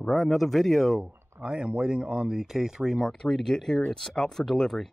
Right, another video. I am waiting on the K3 Mark III to get here. It's out for delivery.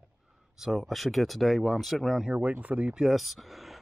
So I should get today while I'm sitting around here waiting for the UPS.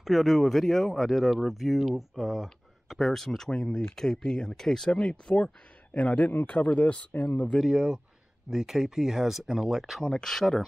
Figured I'd do a video. I did a review uh, comparison between the KP and the K70 before, and I didn't cover this in the video. The KP has an electronic shutter.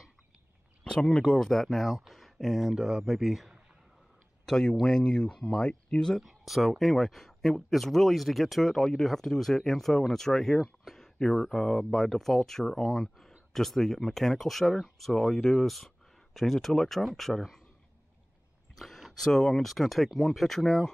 So I'm going to go over that now and uh, maybe tell you when you might use it. So anyway, it, it's real easy to get to it. All you do have to do is hit info and it's right here. You're uh, by default you're on just the mechanical shutter. So all you do is change it to electronic shutter. So I'm just going to take one picture now.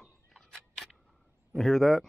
You hear that?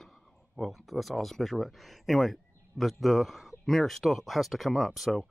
Well, that's an awesome picture. But anyway, the the mirror still has to come up. So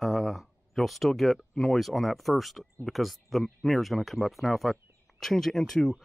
uh, you'll still get noise on that first because the mirror is going to come up. Now, if I change it into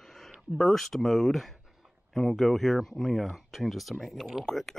burst mode, and we'll go here. Let me uh, change this to manual real quick.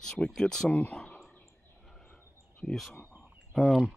So we get some, geez, um,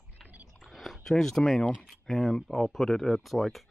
change it to manual, and I'll put it at like,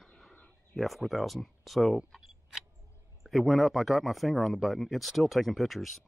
yeah, 4,000. So it went up, I got my finger on the button, it's still taking pictures.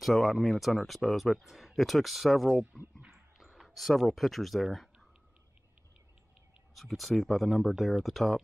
So, I mean, it's underexposed, but it took several, several pictures there. You can see by the number there at the top.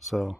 So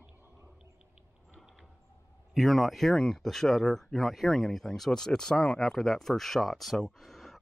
you're not hearing the shutter, you're not hearing anything. So it's it's silent after that first shot. So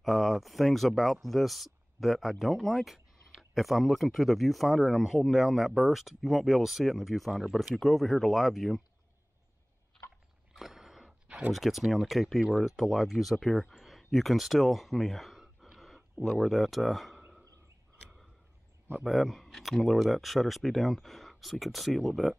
uh, things about this that I don't like, if I'm looking through the viewfinder and I'm holding down that burst, you won't be able to see it in the viewfinder. But if you go over here to live view, always gets me on the KP where the live view's up here, you can still, let me lower that uh, not bad. I'm gonna lower that shutter speed down so you could see a little bit.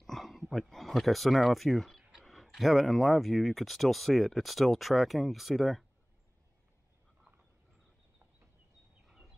Like, okay, so now if you, have it in live view, you could still see it. It's still tracking, you see there?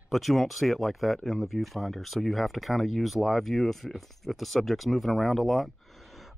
But you won't see it like that in the viewfinder. So you have to kind of use live view if, if, if, the subject's moving around a lot.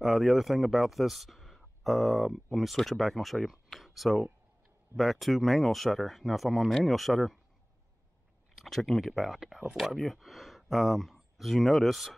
Uh, the other thing about this, uh, let me switch it back and I'll show you. So back to manual shutter. Now if I'm on manual shutter, check, let me get back out of live view. Um, as you notice,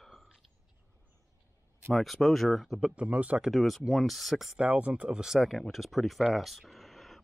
my exposure, the, the most I could do is one six thousandth of a second, which is pretty fast.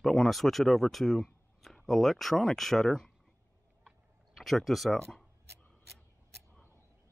But when I switch it over to electronic shutter, check this out.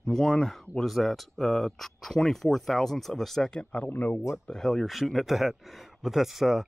One, what is that? Uh, 24 thousandths of a second. I don't know what the hell you're shooting at that, but that's uh,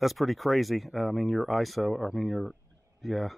that's pretty crazy. I mean, your ISO, I mean, your, yeah,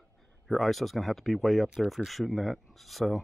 your ISO is going to have to be way up there if you're shooting that. So,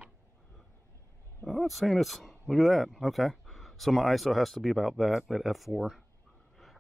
I'm not saying it's, look at that. Okay. So my ISO has to be about that at f4.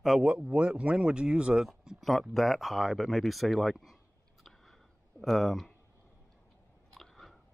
Uh, what, what, when would you use a, not that high, but maybe say like, um,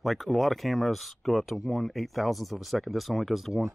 like a lot of cameras go up to one eight thousandth of a second. This only goes to one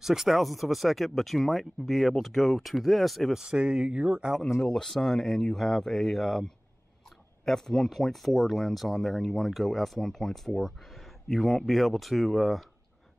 six thousandths of a second, but you might be able to go to this if, it's say, you're out in the middle of the sun and you have a um, f1.4 lens on there and you want to go f1.4 you won't be able to uh,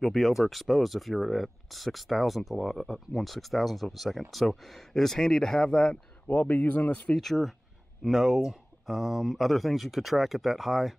you'll be overexposed if you're at six thousandth a lot uh, one six thousandth of a second. So it is handy to have that. Will i be using this feature? No. Um, other things you could track at that high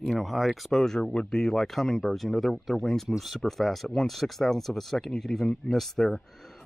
you know high exposure would be like hummingbirds. You know their, their wings move super fast. At one six thousandth of a second you could even miss their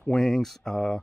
wings. Uh,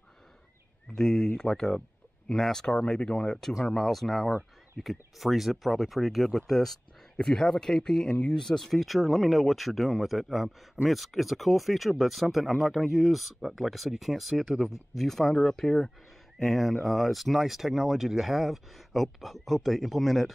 the like a NASCAR maybe going at 200 miles an hour. You could freeze it probably pretty good with this. If you have a KP and use this feature, let me know what you're doing with it. Um, I mean, it's it's a cool feature, but something I'm not going to use. Like I said, you can't see it through the viewfinder up here, and uh, it's nice technology to have. I hope hope they implement it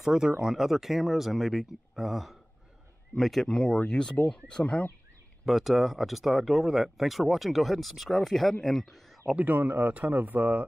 further on other cameras and maybe uh, make it more usable somehow. But uh, I just thought I'd go over that. Thanks for watching. Go ahead and subscribe if you hadn't, and I'll be doing a ton of uh,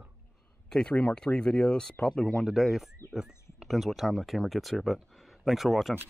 K3 Mark III videos, probably one today, if, if depends what time the camera gets here. But thanks for watching.